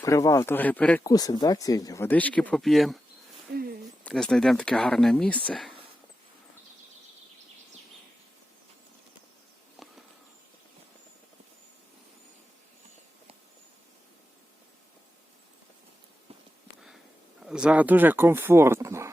Привал, трохи перекусимо, так, Ксенія? Водички поп'ємо. Десь знайдемо таке гарне місце. Зараз дуже комфортно.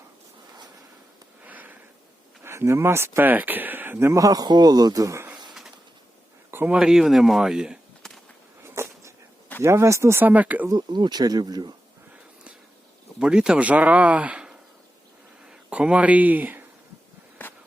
Нема спеки, нема холоду, комарів немає. Я весну саме лучше люблю. Бо літом жара, комарі.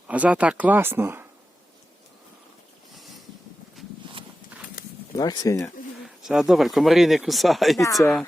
А за так класно. Так, Сеня? Все добре, комарі не кусаються.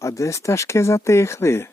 А де стежки затихли?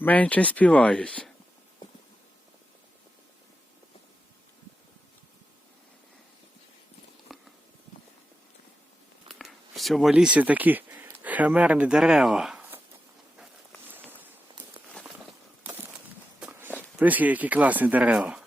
Менше співають. В цьому лісі такі химерні дерева. Близькі, які класні дерева.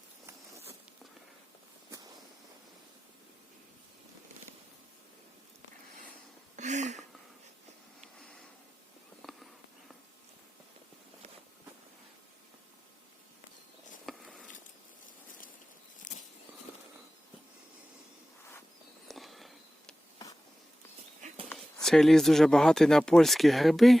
Цей ліс дуже багатий на польські гриби.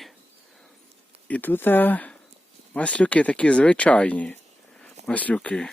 І тут а, маслюки такі звичайні маслюки.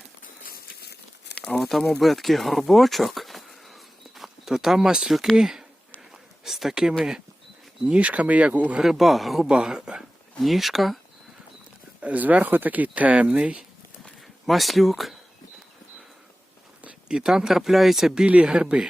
А от там такий горбочок, то там маслюки з такими ніжками, як у гриба, груба ніжка. Зверху такий темний маслюк. І там трапляються білі гриби.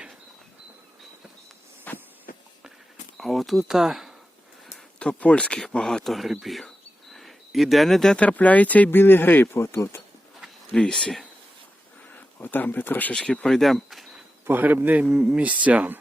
А отут то польських багато грибів. І де-не-де трапляється і білий гриб отут в лісі. Отам ми трошечки пройдемо по грибним місцям.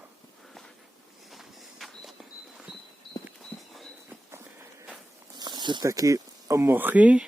Тут такі мохи.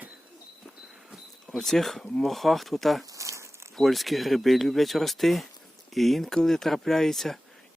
У цих мохах тут польські гриби люблять рости. І інколи трапляються